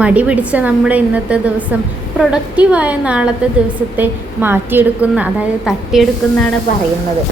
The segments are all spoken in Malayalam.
മടി പിടിച്ച നമ്മുടെ ഇന്നത്തെ ദിവസം പ്രൊഡക്റ്റീവായ നാളത്തെ ദിവസത്തെ മാറ്റിയെടുക്കുന്ന അതായത് തട്ടിയെടുക്കുന്നതാണ് പറയുന്നത്.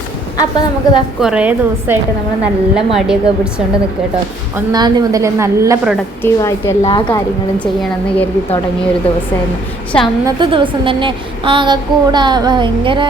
അപ്പോൾ നമുക്കിതാ കുറേ ദിവസമായിട്ട് നമ്മൾ നല്ല മടിയൊക്കെ പിടിച്ചുകൊണ്ട് നിൽക്കുക കേട്ടോ. ഒന്നാം തീയതി മുതൽ നല്ല പ്രൊഡക്റ്റീവായിട്ട് എല്ലാ കാര്യങ്ങളും ചെയ്യണമെന്ന് കരുതി തുടങ്ങിയ ഒരു ദിവസമായിരുന്നു. പക്ഷെ അന്നത്തെ ദിവസം തന്നെ ആകെ കൂടെ ഭയങ്കര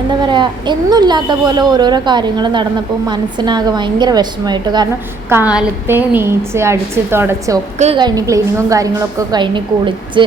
എന്താ പറയുക എന്നുമില്ലാത്ത പോലെ ഓരോരോ കാര്യങ്ങൾ നടന്നപ്പോൾ മനസ്സിനാകെ ഭയങ്കര വിഷമമായിട്ട്. കാരണം കാലത്തെ നീച്ച് അടിച്ച് തുടച്ച് ഒക്കെ കഴിഞ്ഞ് ക്ലീനിങ്ങും കാര്യങ്ങളൊക്കെ കഴിഞ്ഞ് കുളിച്ച്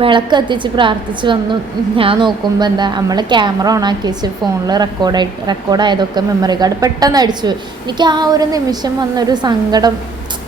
വിളക്ക് കത്തിച്ച് പ്രാർത്ഥിച്ച് വന്നു. ഞാൻ നോക്കുമ്പോൾ എന്താ നമ്മൾ ക്യാമറ ഓൺ ആക്കി വെച്ച് ഫോണിൽ റെക്കോർഡായി റെക്കോർഡായതൊക്കെ മെമ്മറി കാർഡ് പെട്ടെന്ന് അടിച്ചു. എനിക്ക് ആ ഒരു നിമിഷം വന്നൊരു സങ്കടം.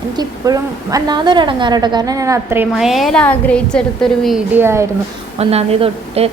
എനിക്കിപ്പോഴും വല്ലാതൊരു ഇടങ്ങാറട്ടോ കാരണം ഞാൻ അത്രയും മേലെ ആഗ്രഹിച്ചെടുത്തൊരു വീഡിയോ ആയിരുന്നു. ഒന്നാം തീയതി തൊട്ട്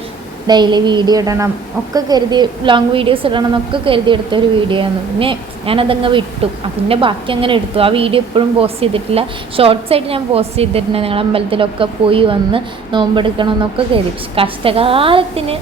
ഡെയിലി വീഡിയോ ഇടണം. ഒക്കെ കരുതി ലോങ് വീഡിയോസ് ഇടണം എന്നൊക്കെ കരുതി എടുത്തൊരു വീഡിയോ ആയിരുന്നു. പിന്നെ ഞാനതങ്ങ് വിട്ടു. അതിന്റെ ബാക്കി അങ്ങനെ എടുത്തു. ആ വീഡിയോ ഇപ്പോഴും പോസ്റ്റ് ചെയ്തിട്ടില്ല. ഷോർട്സ് ആയിട്ട് ഞാൻ പോസ്റ്റ് ചെയ്തിട്ടുണ്ട്. ഞങ്ങൾ അമ്പലത്തിലൊക്കെ പോയി വന്ന് നോമ്പെടുക്കണം എന്നൊക്കെ കരുതി. കഷ്ടകാലത്തിന്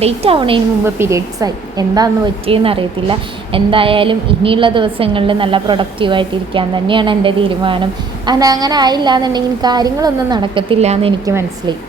ഡേറ്റ് ആവണതിന് മുമ്പ് പീരീഡ്സ് ആയി. എന്താണെന്ന് പറ്റിയെന്ന് അറിയത്തില്ല. എന്തായാലും ഇനിയുള്ള ദിവസങ്ങളിൽ നല്ല പ്രൊഡക്റ്റീവായിട്ടിരിക്കാൻ തന്നെയാണ് എന്റെ തീരുമാനം. അത് അങ്ങനെ ആയില്ല എന്നുണ്ടെങ്കിൽ കാര്യങ്ങളൊന്നും നടക്കത്തില്ല എന്ന് എനിക്ക് മനസ്സിലായി.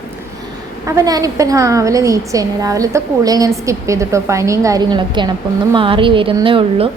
അപ്പോൾ ഞാനിപ്പോൾ രാവിലെ നീച്ച് കഴിഞ്ഞാൽ രാവിലത്തെ കൂളി അങ്ങനെ സ്കിപ്പ് ചെയ്തിട്ടോ. പനിയും കാര്യങ്ങളൊക്കെയാണ്. അപ്പോൾ ഒന്ന് മാറി വരുന്നേ ഉള്ളൂ.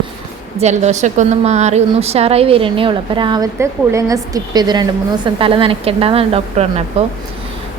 ജലദോഷമൊക്കെ ഒന്ന് മാറി ഒന്ന് ഉഷാറായി വരുന്നേ ഉള്ളൂ. അപ്പോൾ രാവിലത്തെ കൂളി അങ്ങ് സ്കിപ്പ് ചെയ്ത്. രണ്ട് മൂന്ന് ദിവസം തല നനയ്ക്കേണ്ടെന്നാണ് ഡോക്ടർ പറഞ്ഞത്. അപ്പോൾ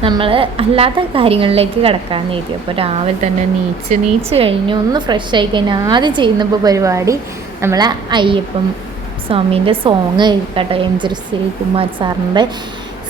നമ്മൾ അല്ലാത്ത കാര്യങ്ങളിലേക്ക് കിടക്കാമെന്ന് എഴുതി അപ്പോൾ രാവിലെ തന്നെ നീച്ച് നീച്ച് കഴിഞ്ഞ് ഒന്ന് ഫ്രഷ് ആയി കഴിഞ്ഞാൽ ആദ്യം ചെയ്യുന്നപ്പോൾ പരിപാടി നമ്മളെ അയ്യപ്പം സ്വാമീന്റെ സോങ് കേട്ടോ എം ജി ശ്രീകുമാർ സാറിന്റെ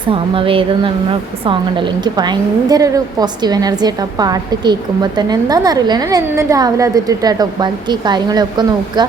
സാമവേദം എന്ന് പറഞ്ഞ സോങ് ഉണ്ടല്ലോ. എനിക്ക് ഭയങ്കര ഒരു പോസിറ്റീവ് എനർജി ആട്ടോ ആ പാട്ട് കേൾക്കുമ്പോൾ തന്നെ എന്താണെന്നറിയില്ല ഞാൻ എന്നും രാവിലെ അതിട്ടിട്ട് കേട്ടോ ബാക്കി കാര്യങ്ങളൊക്കെ നോക്കുക.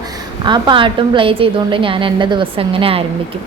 ആ പാട്ടും പ്ലേ ചെയ്തുകൊണ്ട് ഞാൻ എന്റെ ദിവസം അങ്ങനെ ആരംഭിക്കും.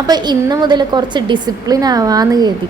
അപ്പോൾ ഇന്ന് മുതൽ കുറച്ച് ഡിസിപ്ലിൻ ആവാമെന്ന് കരുതി.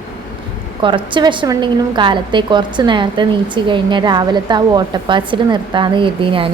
കുറച്ച് വിഷമുണ്ടെങ്കിലും കാലത്തെ കുറച്ച് നേരത്തെ നീച്ച് കഴിഞ്ഞാൽ രാവിലത്തെ ആ ഓട്ടപ്പാച്ചിൽ നിർത്താമെന്ന് കരുതി ഞാൻ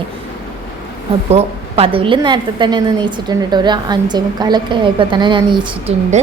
അപ്പോൾ പതിവിൽ നേരത്തെ തന്നെ ഒന്ന് നീച്ചിട്ടുണ്ട് കേട്ടോ ഒരു അഞ്ചേ മുക്കാലൊക്കെ ആയപ്പോൾ തന്നെ ഞാൻ നീച്ചിട്ടുണ്ട്.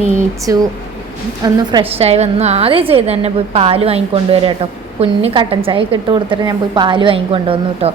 നീച്ചു. ഒന്ന് ഫ്രഷായി വന്നു. ആദ്യം ചെയ്ത് തന്നെ പോയി പാൽ വാങ്ങിക്കൊണ്ട് വരാം കേട്ടോ കുഞ്ഞ് കട്ടൻ ചായ ഇട്ട് കൊടുത്തിട്ട് ഞാൻ പോയി പാൽ വാങ്ങിക്കൊണ്ട് വന്നു കേട്ടോ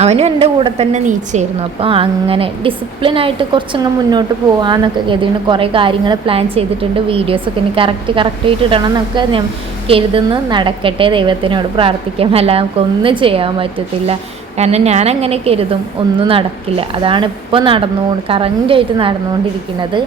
അവനും എന്റെ കൂടെ തന്നെ നീച്ചായിരുന്നു. അപ്പോൾ അങ്ങനെ ഡിസിപ്ലിനായിട്ട് കുറച്ചങ്ങ് മുന്നോട്ട് പോകാമെന്നൊക്കെ കരുതിയിട്ട് കുറേ കാര്യങ്ങൾ പ്ലാൻ ചെയ്തിട്ടുണ്ട്. വീഡിയോസൊക്കെ ഇനി കറക്റ്റ് കറക്റ്റായിട്ട് ഇടണം എന്നൊക്കെ ഞാൻ കരുതുന്നു. നടക്കട്ടെ ദൈവത്തിനോട് പ്രാർത്ഥിക്കാം. അല്ല നമുക്കൊന്നും ചെയ്യാൻ പറ്റത്തില്ല. കാരണം ഞാൻ അങ്ങനെ കരുതും. ഒന്നും നടക്കില്ല. അതാണ് ഇപ്പോൾ നടന്നുകൊണ്ട് കറന്റായിട്ട് നടന്നുകൊണ്ടിരിക്കുന്നത്.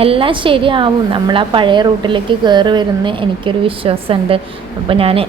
എല്ലാം ശരിയാവും. നമ്മൾ ആ പഴയ റൂട്ടിലേക്ക് കയറി വരുന്ന എനിക്കൊരു വിശ്വാസമുണ്ട്. അപ്പോൾ ഞാൻ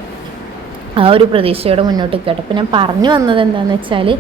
ആ ഒരു പ്രതീക്ഷയോടെ മുന്നോട്ട് കേട്ടോ അപ്പോൾ ഞാൻ പറഞ്ഞു വന്നത് എന്താണെന്ന് വെച്ചാൽ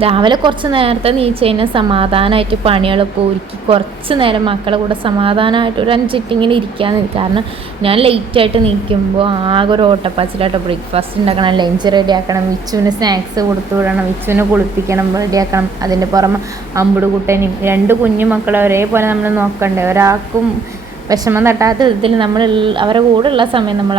രാവിലെ കുറച്ച് നേരത്തെ നീച്ച് കഴിഞ്ഞാൽ സമാധാനമായിട്ട് പണികളൊക്കെ ഒരുക്കി കുറച്ച് നേരം മക്കളെ കൂടെ സമാധാനമായിട്ട് ഒരു അഞ്ചിട്ടിങ്ങനെ ഇരിക്കാന്ന് കാരണം ഞാൻ ലേറ്റായിട്ട് നിൽക്കുമ്പോൾ ആകെ ഒരു ഓട്ടപ്പാച്ചിലായിട്ട് ബ്രേക്ക്ഫാസ്റ്റ് ഉണ്ടാക്കണം ലഞ്ച് റെഡി ആക്കണം വിച്ചുവിന് സ്നാക്സ് കൊടുത്തു വിടണം വിച്ചുവിനെ കുളിപ്പിക്കണം റെഡിയാക്കണം അതിന്റെ പുറമെ അമ്പുട് കുട്ടനെയും രണ്ട് കുഞ്ഞു മക്കളെ ഒരേപോലെ നമ്മൾ നോക്കണ്ടേ. ഒരാൾക്കും വിഷമം തട്ടാത്ത വിധത്തിൽ നമ്മൾ അവരെ കൂടെ ഉള്ള സമയം നമ്മൾ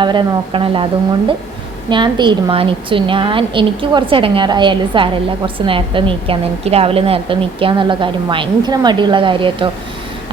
അവരെ നോക്കണമല്ലോ. അതുകൊണ്ട് ഞാൻ തീരുമാനിച്ചു. ഞാൻ എനിക്ക് കുറച്ച് ഇടങ്ങാറായാലും സാരമില്ല. കുറച്ച് നേരത്തെ നീക്കാന്ന് എനിക്ക് രാവിലെ നേരത്തെ നിൽക്കുക എന്നുള്ള കാര്യം ഭയങ്കര മടിയുള്ള കാര്യം കേട്ടോ.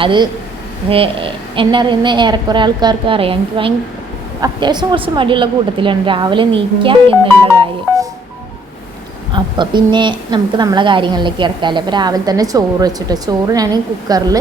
അത് എന്നെ അറിയുന്ന ഏറെക്കുറെ ആൾക്കാർക്ക് അറിയാം. എനിക്ക് ഭയങ്കര അത്യാവശ്യം കുറച്ച് മടിയുള്ള കൂട്ടത്തിലാണ് രാവിലെ നീക്കുക എന്നുള്ള കാര്യം. അപ്പോൾ പിന്നെ നമുക്ക് നമ്മളെ കാര്യങ്ങളിലേക്ക് കിടക്കാമല്ലോ അപ്പോൾ രാവിലെ തന്നെ ചോറ് വെച്ചിട്ട് ചോറ് ഞാൻ കുക്കറിൽ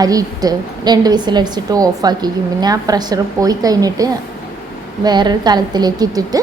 അരിയിട്ട് രണ്ട് വിസിലടിച്ചിട്ട് ഓഫാക്കിക്കും പിന്നെ ആ പ്രഷർ പോയി കഴിഞ്ഞിട്ട് വേറൊരു കലത്തിലേക്ക് ഇട്ടിട്ട്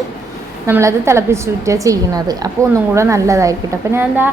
നമ്മളത് തിളപ്പിച്ച് ഊറ്റുക ചെയ്യുന്നത്. അപ്പോൾ ഒന്നും കൂടെ നല്ലതായിരിക്കും അപ്പോൾ ഞാൻ എന്താ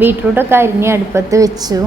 ബീട്രൂട്ടൊക്കെ അരിഞ്ഞ് അടുപ്പത്ത് വെച്ചു.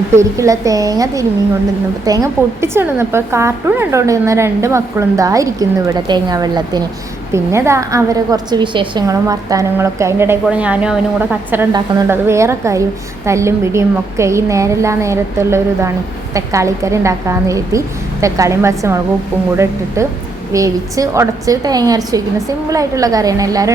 ഉപ്പേരിക്കുള്ള തേങ്ങ തിരുമ്മി കൊണ്ടിരുന്നു തേങ്ങ പൊട്ടിച്ചുകൊണ്ടിരുന്നപ്പോൾ കാർട്ടൂൺ കണ്ടുകൊണ്ടിരുന്ന രണ്ട് മക്കളും ദാ ഇരിക്കുന്നു ഇവിടെ തേങ്ങ വെള്ളത്തിന്. പിന്നെ ദാ അവരെ കുറച്ച് വിശേഷങ്ങളും വർത്തമാനങ്ങളൊക്കെ അതിന്റെ ഇടയിൽ കൂടെ ഞാനും അവനും കൂടെ കച്ചറ ഉണ്ടാക്കുന്നുണ്ട്. അത് വേറെ കാര്യം. തല്ലും പിടിയും ഒക്കെ ഈ നേരെല്ലാ നേരത്തുള്ള ഒരു ഇതാണ്. തക്കാളിക്കറി ഉണ്ടാക്കാമെന്ന് എഴുതി തക്കാളിയും പച്ചമുളകും ഉപ്പും കൂടെ ഇട്ടിട്ട് വേവിച്ച് ഉടച്ച് തേങ്ങ അരച്ച് വയ്ക്കുന്ന സിമ്പിളായിട്ടുള്ള കറിയാണ്. എല്ലാവരും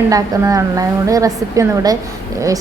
ഉണ്ടാക്കുന്നതാണല്ലോ അതുകൊണ്ട് റെസിപ്പി ഒന്നും ഇവിടെ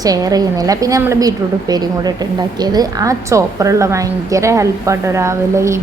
ഷെയർ ചെയ്യുന്നില്ല. പിന്നെ നമ്മൾ ബീട്രൂട്ട് ഉപ്പേരിയും കൂടെ ഇട്ട് ഉണ്ടാക്കിയത്. ആ ചോപ്പറുള്ള ഭയങ്കര ഹെൽപ്പാട്ടോ രാവിലെ ഈ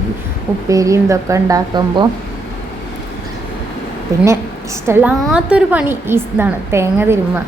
ഉപ്പേരിയും ഇതൊക്കെ ഉണ്ടാക്കുമ്പോൾ പിന്നെ ഇഷ്ടമില്ലാത്തൊരു പണി ഇതാണ് തേങ്ങ തിരുമ്മ.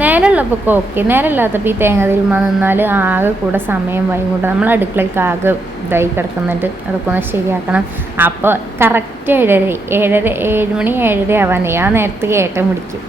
നേരമുള്ളപ്പോൾ ഓക്കെ നേരമില്ലാത്തപ്പോൾ ഈ തേങ്ങ തിരുമ നിന്നാൽ ആകെ കൂടെ സമയം വൈകുണ്ട് നമ്മൾ അടുക്കളയ്ക്ക് ആകെ ഇതായി കിടക്കുന്നുണ്ട്. അതൊക്കെ ഒന്ന് ശരിയാക്കണം. അപ്പോൾ കറക്റ്റ് ഏഴര ഏഴര ഏഴ് മണി ഏഴര ആവാനേ ആ നേരത്തേക്ക് ഏട്ടൻ വിളിക്കും.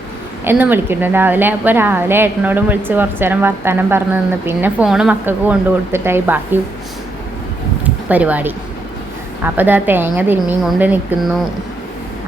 എന്നും വിളിക്കുന്നുണ്ട്. രാവിലെ അപ്പോൾ രാവിലെ ഏട്ടനോടും വിളിച്ച് കുറച്ച് നേരം വർത്താനം പറഞ്ഞു നിന്ന് പിന്നെ ഫോണ് മക്കൾക്ക് കൊണ്ടു കൊടുത്തിട്ടായി ബാക്കി പരിപാടി. അപ്പോൾ ഇതാ തേങ്ങ തിരുമ്മിയും കൊണ്ട് നിൽക്കുന്നു.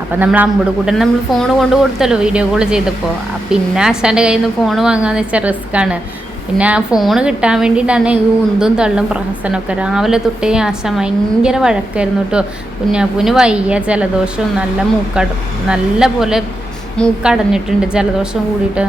അപ്പം നമ്മൾ അമ്മൂട് കൂട്ടൻ നമ്മൾ ഫോൺ കൊണ്ട് കൊടുത്തല്ലോ വീഡിയോ കോൾ ചെയ്തപ്പോൾ പിന്നെ ആശാന്റെ കയ്യിൽ നിന്ന് ഫോൺ വാങ്ങാന്ന് വെച്ചാൽ റിസ്ക്കാണ് പിന്നെ ആ ഫോൺ കിട്ടാൻ വേണ്ടിയിട്ടാണ് ഈ ഉന്തും തള്ളും പ്രഹസനമൊക്കെ രാവിലെ തൊട്ടേ ആശ ഭയങ്കര വഴക്കായിരുന്നു കേട്ടോ കുഞ്ഞാപ്പൂന് വയ്യ ജലദോഷവും നല്ല മൂക്കട നല്ല പോലെ മൂക്കടഞ്ഞിട്ടുണ്ട് ജലദോഷം കൂടിയിട്ട്.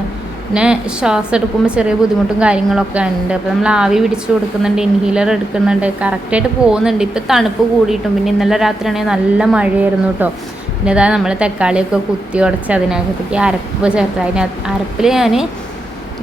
പിന്നെ ശ്വാസം എടുക്കുമ്പോൾ ചെറിയ ബുദ്ധിമുട്ടും കാര്യങ്ങളൊക്കെ ഉണ്ട്. അപ്പോൾ നമ്മൾ ആവി പിടിച്ച് കൊടുക്കുന്നുണ്ട് ഇൻഹീലർ എടുക്കുന്നുണ്ട് കറക്റ്റായിട്ട് പോകുന്നുണ്ട്. ഇപ്പോൾ തണുപ്പ് കൂടിയിട്ടും. പിന്നെ ഇന്നലെ രാത്രിയാണെങ്കിൽ നല്ല മഴയായിരുന്നു കേട്ടോ പിന്നെ നമ്മൾ തക്കാളിയൊക്കെ കുത്തി ഉടച്ച് അതിനകത്തേക്ക് അരപ്പ് ചേർത്ത്. അതിന് അരപ്പിൽ ഞാൻ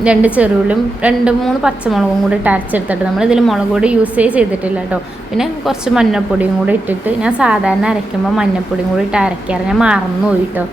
രണ്ട് ചെറുള്ളും രണ്ട് മൂന്ന് പച്ചമുളകും കൂടി അരച്ചെടുത്തിട്ട് നമ്മൾ ഇതിൽ മുളക് പൊടി യൂസ് ചെയ്തിട്ടില്ല കേട്ടോ പിന്നെ കുറച്ച് മഞ്ഞൾപ്പൊടിയും കൂടി ഇട്ടിട്ട് ഞാൻ സാധാരണ അരയ്ക്കുമ്പോൾ മഞ്ഞൾപ്പൊടിയും കൂടി ഇട്ട് അരയ്ക്കാറ്. ഞാൻ മറന്നു പോയി കേട്ടോ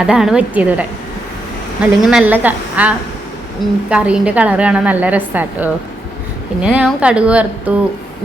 അതാണ് പറ്റിയത് ഇവിടെ. അല്ലെങ്കിൽ നല്ല ആ കറീന്റെ കളർ കാണാൻ നല്ല രസമാട്ടോ പിന്നെ ഞാൻ കടുക് വറുത്തു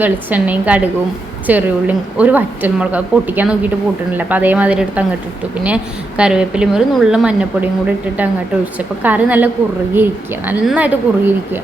വെളിച്ചെണ്ണയും കടുകും ചെറിയുള്ളിയും ഒരു വറ്റൽമുളക് പൊട്ടിക്കാൻ നോക്കിയിട്ട് പൂട്ടുന്നില്ല അപ്പോൾ അതേമാതിരി എടുത്ത് അങ്ങോട്ട് ഇട്ടു. പിന്നെ കറിവേപ്പിലയും ഒരു നുള്ള മഞ്ഞപ്പൊടിയും കൂടി ഇട്ടിട്ട് അങ്ങോട്ട് ഒഴിച്ചു. അപ്പോൾ കറി നല്ല കുറുകിയിരിക്കുക. നന്നായിട്ട് കുറുകിയിരിക്കുക.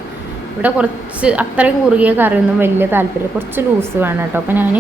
ഇവിടെ കുറച്ച് അത്രയും കുറുകിയ കറിയൊന്നും വലിയ താല്പര്യം കുറച്ച് ലൂസ് വേണം കേട്ടോ. അപ്പോൾ ഞാൻ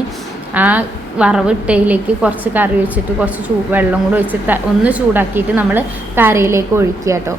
ആ വറവ് ഇട്ടയിലേക്ക് കുറച്ച് കറി ഒഴിച്ചിട്ട് കുറച്ച് ചൂ വെള്ളം കൂടെ ഒഴിച്ച് ഒന്ന് ചൂടാക്കിയിട്ട് നമ്മൾ കറിയിലേക്ക് ഒഴിക്കുക കേട്ടോ.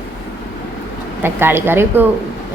തക്കാളി കറിയൊക്കെ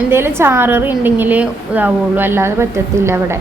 എന്തെങ്കിലും ചാററി ഉണ്ടെങ്കിൽ ഇതാവുള്ളൂ. അല്ലാതെ പറ്റത്തില്ല അവിടെ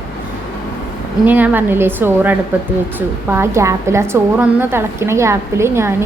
ഇനി ഞാൻ പറഞ്ഞില്ലേ ചോറ് അടുപ്പത്ത് വെച്ചു. അപ്പോൾ ആ ഗ്യാപ്പിൽ ആ ചോറൊന്ന് തിളയ്ക്കുന്ന ഗ്യാപ്പിൽ ഞാൻ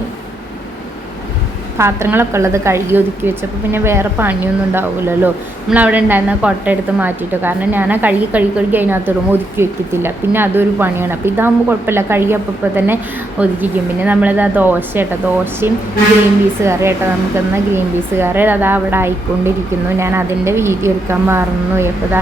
പാത്രങ്ങളൊക്കെ ഉള്ളത് കഴുകി ഒതുക്കി വെച്ചപ്പോൾ പിന്നെ വേറെ പണിയൊന്നും ഉണ്ടാവില്ലല്ലോ നമ്മൾ അവിടെ ഉണ്ടായിരുന്ന കൊട്ട എടുത്ത് മാറ്റിയിട്ടോ. കാരണം ഞാൻ ആ കഴുകി കഴുകി കഴുകി അതിനകത്ത് ഒതുക്കി വെക്കത്തില്ല. പിന്നെ അതൊരു പണിയാണ്. അപ്പോൾ ഇതാകുമ്പോൾ കുഴപ്പമില്ല. കഴുകി അപ്പോൾ തന്നെ ഒതുക്കിക്കും. പിന്നെ നമ്മളിത് ആ ദോശ കേട്ടോ. ദോശയും ഗ്രീൻ പീസ് കറി കേട്ടോ. നമുക്കെന്ന ഗ്രീൻ പീസ് കറി അത് അവിടെ ആയിക്കൊണ്ടിരിക്കുന്നു. ഞാൻ അതിന്റെ വീഡിയോ എടുക്കാൻ മറന്നു അപ്പോൾ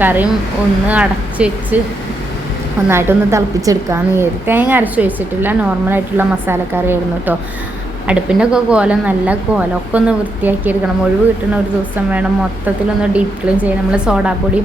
കറിയും ഒന്ന് അടച്ചു വെച്ച് ഒന്നായിട്ടൊന്ന് തിളപ്പിച്ചെടുക്കാമെന്ന് കരുതി തേങ്ങ അരച്ച് വെച്ചിട്ടില്ല നോർമലായിട്ടുള്ള മസാലക്കറിയായിരുന്നു കേട്ടോ അടുപ്പിന്റെ ഒക്കെ കോലം നല്ല കോലം ഒക്കെ ഒന്ന് വൃത്തിയാക്കി എടുക്കണം ഒഴിവ് കിട്ടുന്ന ഒരു ദിവസം വേണം. മൊത്തത്തിലൊന്ന് ഡീപ്പ് ക്ലീൻ ചെയ്യാൻ. നമ്മൾ സോഡാപ്പൊടി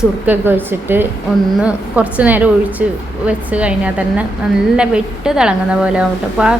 സുർക്കൊക്കെ ഒഴിച്ചിട്ട് ഒന്ന് കുറച്ച് നേരം ഒഴിച്ച് വെച്ച് കഴിഞ്ഞാൽ തന്നെ നല്ല വെട്ട് തിളങ്ങുന്ന പോലെ ആവും അപ്പോൾ ആ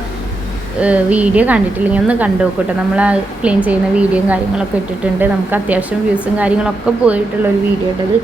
വീഡിയോ കണ്ടിട്ടില്ലെങ്കിൽ ഒന്ന് കണ്ടു നോക്കട്ടെ നമ്മൾ ആ ക്ലീൻ ചെയ്യുന്ന വീഡിയോയും കാര്യങ്ങളൊക്കെ ഇട്ടിട്ടുണ്ട്. നമുക്ക് അത്യാവശ്യം വ്യൂസും കാര്യങ്ങളൊക്കെ പോയിട്ടുള്ള ഒരു വീഡിയോ ഇട്ടത്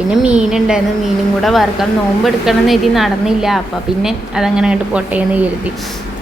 പിന്നെ മീനുണ്ടായിരുന്നു. മീനും കൂടെ വറുക്കാൻ നോമ്പ് എടുക്കണം എന്ന് എഴുതി നടന്നില്ല. അപ്പം പിന്നെ അതങ്ങനെ അങ്ങോട്ട് പോട്ടെ എന്ന് കരുതി.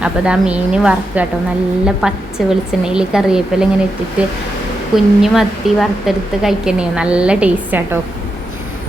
അപ്പോൾ അതാ മീൻ വറുക്കുക കേട്ടോ. നല്ല പച്ച വെളിച്ചെണ്ണയിൽ കറിവേപ്പില ഇങ്ങനെ ഇട്ടിട്ട് കുഞ്ഞു മത്തി വറുത്തെടുത്ത് കഴിക്കണേ. നല്ല ടേസ്റ്റ് ആട്ടോ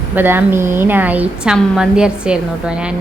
അപ്പോൾ അതാ മീനായി ചമ്മന്തി അരച്ചായിരുന്നു കേട്ടോ. ഞാൻ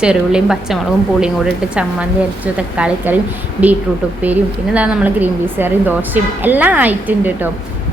ചെറുള്ളിയും പച്ചമുളകും പുളിയും കൂടി ഇട്ട് ചമ്മന്തി അരച്ചു. തക്കാളിക്കറിയും ബീട്രൂട്ട് ഉപ്പേരിയും പിന്നെ ഇതാ നമ്മൾ ഗ്രീൻ പീസ് കറിയും ദോശയും എല്ലാം ആയിട്ടുണ്ട് കേട്ടോ.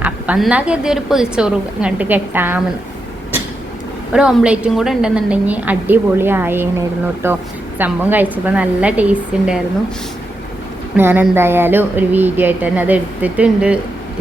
അപ്പം എന്നാൽ കരുതി ഒരു പൊതിച്ചോറ് ഇങ്ങോട്ട് കെട്ടാമെന്ന്. ഒരു ഓംലേറ്റും കൂടെ ഉണ്ടെന്നുണ്ടെങ്കിൽ അടിപൊളി ആയേനായിരുന്നു കേട്ടോ സംഭവം കഴിച്ചപ്പോൾ നല്ല ടേസ്റ്റ് ഉണ്ടായിരുന്നു ഞാൻ എന്തായാലും ഒരു വീഡിയോ ആയിട്ട് തന്നെ അത് എടുത്തിട്ടുണ്ട്.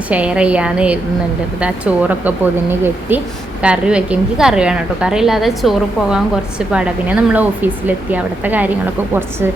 ഷെയർ ചെയ്യാമെന്ന് കരുതുന്നുണ്ട് അപ്പോൾ ആ ചോറൊക്കെ പൊതിഞ്ഞ് കെട്ടി കറി വയ്ക്കും എനിക്ക് കറി വേണം കേട്ടോ കറി ഇല്ലാതെ ചോറ് പോകാൻ കുറച്ച് പാടാണ് പിന്നെ നമ്മൾ ഓഫീസിലെത്തി അവിടുത്തെ കാര്യങ്ങളൊക്കെ കുറച്ച്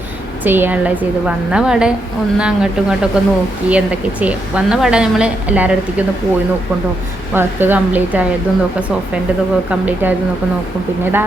ചെയ്യാനുള്ള ചെയ്ത് വന്ന പാടെ ഒന്ന് അങ്ങോട്ടും ഇങ്ങോട്ടൊക്കെ നോക്കി എന്തൊക്കെ ചെയ്യാം വന്ന പാടെ നമ്മൾ എല്ലാവരുടെ അടുത്തേക്ക് ഒന്ന് പോയി നോക്കുന്നുണ്ടോ? വർക്ക് കംപ്ലീറ്റ് ആയതും നോക്കുക സോഫേന്റെ ഇതൊക്കെ കംപ്ലീറ്റ് ആയതും ഒക്കെ നോക്കും. പിന്നെ ഇതാ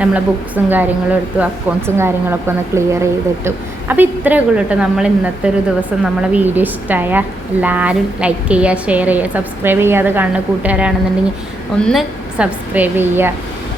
നമ്മളെ ബുക്സും കാര്യങ്ങളും എടുത്തു അക്കൗണ്ട്സും കാര്യങ്ങളൊക്കെ ഒന്ന് ക്ലിയർ ചെയ്തിട്ടു. അപ്പോൾ ഇത്രയൊക്കെ ഉള്ളൂ കേട്ടോ നമ്മൾ ഇന്നത്തെ ഒരു ദിവസം നമ്മളെ വീഡിയോ ഇഷ്ടമായ എല്ലാവരും ലൈക്ക് ചെയ്യുക ഷെയർ ചെയ്യുക സബ്സ്ക്രൈബ് ചെയ്യാതെ കാണുന്ന കൂട്ടുകാരാണെന്നുണ്ടെങ്കിൽ ഒന്ന് സബ്സ്ക്രൈബ് ചെയ്യുക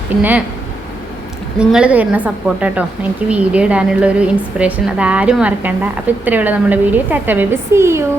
പിന്നെ നിങ്ങൾ തരുന്ന സപ്പോർട്ട് കേട്ടോ. എനിക്ക് വീഡിയോ ഇടാനുള്ള ഒരു ഇൻസ്പിറേഷൻ അതാരും മറക്കണ്ട. അപ്പോൾ ഇത്രയുള്ള നമ്മുടെ video tata baby see you